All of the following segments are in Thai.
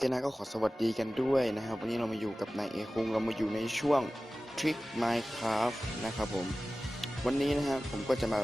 เคนะก็ขอสวัสดีกันด้วยนะครับ วันนี้เรามาอยู่กับนายเอคุงเรามาอยู่ในช่วง Trick Minecraft นะครับผม วันนี้นะครับผมก็จะมา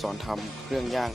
สอนทำเครื่องย่าง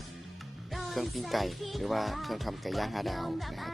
เครื่องปิ้งไก่ หรือว่าเครื่องทำไก่ย่างห้าดาวนะครับ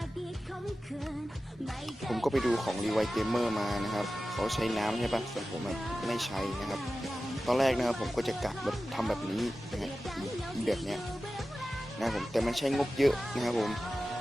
ผมก็ไปดูของ r e v i v e Gamer มานะครับ เขาใช้น้ำใช่ปะส่วนผมไม่ใช้นะครับ ตอนแรกนะครับผมก็จะกะแบบทำแบบนี้นะฮะแบบเนี้ยนะครับผมแต่มันใช้งบเยอะนะครับผม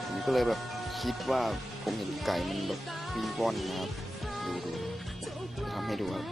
ผมก็เลยแบบ คิดว่าผมเห็นไก่มันแบบวิ่งว่อนนะครับ ดูดูจะทำให้ดูครับ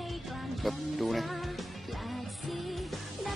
แบบดูนะ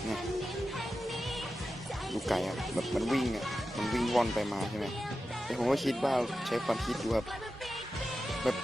นี่ดูไก่อะแบบมันวิ่งอะมันวิ่งว่อนไปมาใช่ไหมแต่ผมก็คิดว่าใช้ความคิดดูครับ แบบ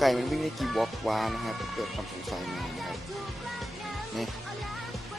ไก่มันวิ่งได้กี่วอล์กวานะครับ เกิดความสงสัยมานะครับ นี่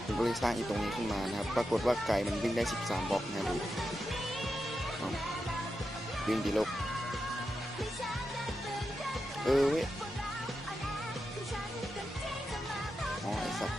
ผมก็เลยสร้างอีตรงนี้ขึ้นมานะครับ ปรากฏว่าไก่มันวิ่งได้ 13บล็อกนะดู วิ่งดีโลกเออเว้ยอ๋อไอสัตว์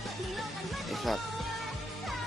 ไอสัตว์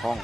ห้อง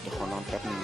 เดี๋ยวขอนอนแป๊บนึง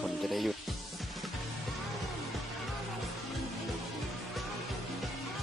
คนจะได้หยุด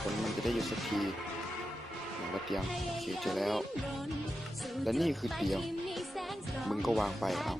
ฝนมันจะได้หยุดสักทีหนว่าเตียงโอเคเจอแล้ว และนี่คือเตียง มึงก็วางไปเอา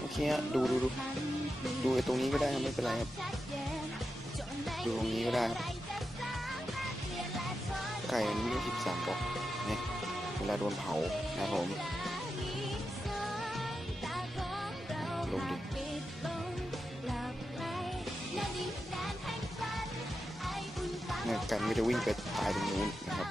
โอเคฮะดูดูดูดูไอ้ตรงนี้ก็ได้ไม่เป็นไรครับ ดูตรงนี้ก็ได้ครับไก่มันมีสิบสามบอกเนี่ยเวลาโดนเผานะผมลงดิเนี่ยไก่มันก็จะวิ่งไปตายตรงนู้นนะครับ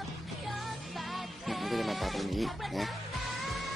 รงนี้นะ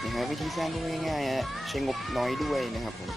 นะฮะวิธีสร้างก็ง่ายๆฮะใช้งบน้อยด้วยนะครับผม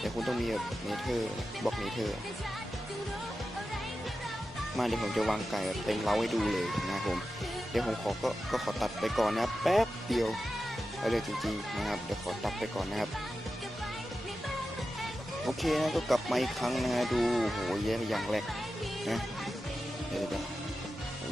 แต่คุณต้องมีแบบเนเธอร์บล็อกเนเธอร์มาเดี๋ยวผมจะวางไก่แบบเต็มเล้าให้ดูเลยนะครับผมเดี๋ยวผมขอก็ก็ขอตัดไปก่อนนะครับแป๊บเดียวไปเลยจริงๆนะครับเดี๋ยวขอตัดไปก่อนนะครับโอเคนะก็กลับมาอีกครั้งนะฮะดูโหเยอะอย่างแรกนะเดี๋ยวเดี๋ยว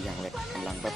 อย่างแรกกำลังแบบ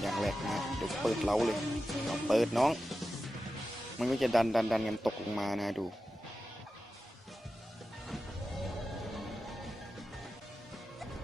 อย่างแรกนะเดี๋ยวเปิดเล้าเลยเอาเปิดน้อง มันก็จะดันดันดันกันตกลงมานะดู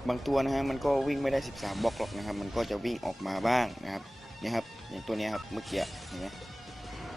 บางตัวนะฮะมันก็วิ่งไม่ได้ 13 บล็อกหรอกนะครับ มันก็จะวิ่งออกมาบ้างนะครับเนี่ยครับอย่างตัวเนี้ยครับเมื่อกี้เห็นไหม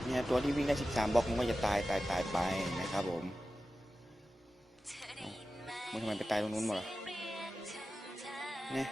เนี่ยตัวที่วิ่งได้ 13 บล็อกมันก็จะตายตายตายไปนะครับผมเอ้ามันทำไมไปตายตรงนู้นหมดล่ะเนี่ย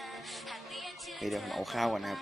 เดี๋ยวผมเอาข้าวก่อนนะครับ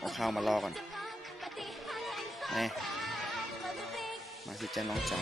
เอาข้าวมาล่อก่อนนี่มาสิจ้าน้องจ๋า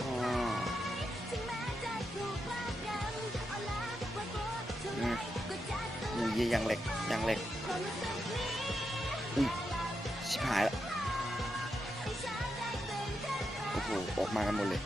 อ๋ออือุ้ยยังเหล็กยังเหล็กอุ้ยชิบหายละโอ้โหออกมากันหมดเลย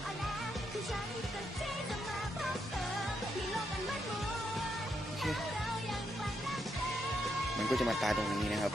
มันก็จะมาตายตรงนี้นะครับ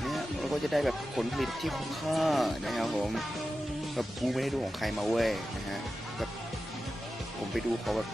เนี่ยเราก็จะได้แบบผลผลิตที่คุ้มค่านะครับผมแบบกูไม่ได้ดูของใครมาเว้ยนะฮะแบบผมไปดูเขาแบบ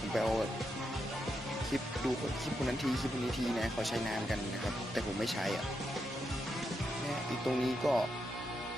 ผมไปเอาแบบคลิปดูคลิปคนนั้นทีคลิปคนนี้ทีนะเขาใช้น้ำกันนะครับ แต่ผมไม่ใช้อะเนี่ยอีกตรงนี้ก็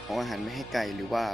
เอาอาหารไม่ให้ไก่หรือว่า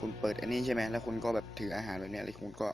คุณเปิดอันนี้ใช่ไหมแล้วคุณก็แบบถืออาหารแบบเนี้ยแล้วคุณก็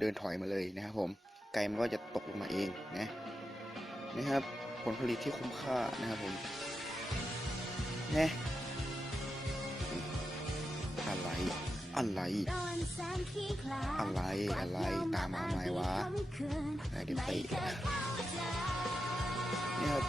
เดินถอยมาเลยนะครับผมไก่มันก็จะตกลงมาเองนะนะครับ ลผลิตที่คุ้มค่านะครับผมนี่ยอะไร อะไร อะไร อะไร ตามมาไหมวะไหนเดี๋ยวเตะเนี่ยครับ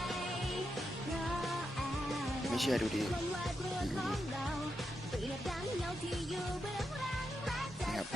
ไม่เชื่อดูดินี่ครับ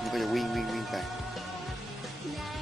นี่ก็จะวิ่งวิ่งวิ่งไป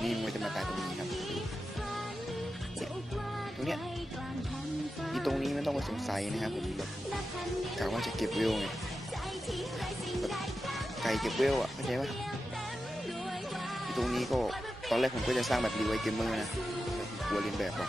นี่มันจะมาตายตรงนี้ครับ ตรงเนี้ยอีตรงนี้ไม่ต้องมาสงสัยนะครับผมแบบกะว่าจะเก็บเวลไงแบบไก่เก็บเวลอะเข้าใจปะตรงนี้ก็ตอนแรกผมก็จะสร้างแบบรีไวเกมเมอร์นะแต่ผมกลัวเรียนแบบว่ะ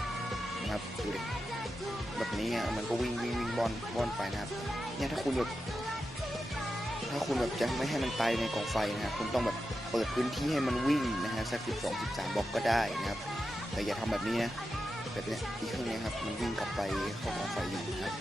นะครับดูดิแบบนี้อะมันก็วิ่งวิ่งวิ่งบอลบอลไปนะครับเนี่ยถ้าคุณแบบถ้าคุณแบบจะไม่ให้มันตายในกองไฟนะครับคุณต้องแบบเปิดพื้นที่ให้มันวิ่งนะฮะสักสิบสองสิบสามบล็อกก็ได้นะครับ แต่อย่าทำแบบนี้นะ แบบเนี้ยอีกเครื่องเนี้ยครับมันวิ่งกลับไปเข้ากองไฟอยู่นะครับ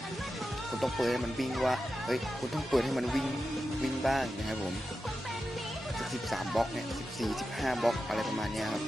คุณต้องเปิดให้มันวิ่งว่าเฮ้ยคุณต้องเปิดให้มันวิ่งวิ่งบ้างนะครับผมสักสิบสามบล็อกเนี่ยสิบสี่สิบห้าบล็อกอะไรประมาณเนี้ยครับ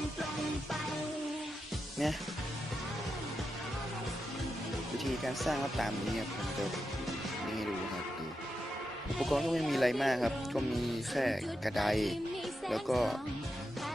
เนี่ยวิธีการสร้างก็ตามนี้ครับผมจะนี่ให้ดูครับดูอุปกรณ์ก็ไม่มีอะไรมากครับ ก็มีแค่กระไดแล้วก็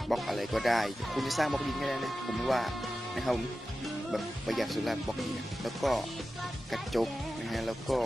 บล็อกอะไรก็ได้ คุณจะสร้างบล็อกดินก็ได้นะผมว่านะครับผม แบบประหยัดสุดละบล็อกดินอะแล้วก็กระจกนะฮะแล้วก็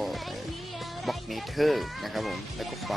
บล็อกเนเธอร์นะครับผมแล้วก็ไฟ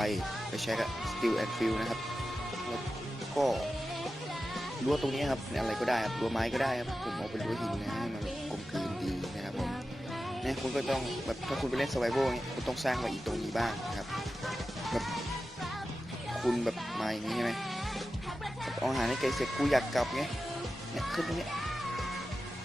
ไปใช้กับ Steel and Fill นะครับแล้วก็รั้วตรงนี้ครับเนี่ยอะไรก็ได้ครับรั้วไม้ก็ได้ครับผมเอาเป็นรั้วหินนะให้มันกลมกลืนดีนะครับผมเนี่ยคุณก็ต้องแบบถ้าคุณไปเล่น survival เนี่ยคุณต้องสร้างมาอีกตรงนี้บ้างนะครับแบบคุณแบบมาอย่างนี้ใช่ไหมแบบเอาอาหารให้ไกลเสร็จกูอยากกลับไงเนี่ยขึ้นตรงเนี้ย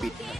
ปิดครับ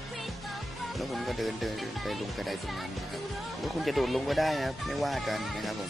แล้วคุณก็เดินเดินเดินไปลงกระไดตรงนั้นนะครับหรือว่าคุณจะโดดลงก็ได้นะครับ ไม่ว่ากันนะครับผม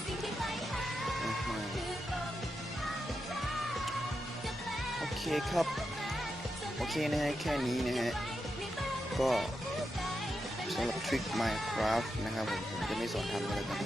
โอเคครับ โอเคนะฮะแค่นี้นะฮะก็สำหรับทริค Minecraft นะครับผมผมจะไม่สอนทำกันแล้วกัน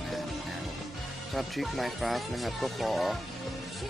นะครับสำหรับทริค Minecraft นะครับ ก็ขอ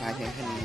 พายเพียงแค่นี้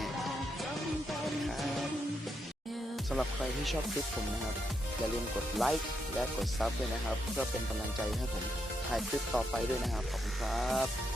สำหรับใครที่ชอบคลิปผมนะครับ อย่าลืมกดไลค์และกดซับด้วยนะครับ เพื่อเป็นกำลังใจให้ผมถ่ายคลิปต่อไปด้วยนะครับ ขอบคุณครับ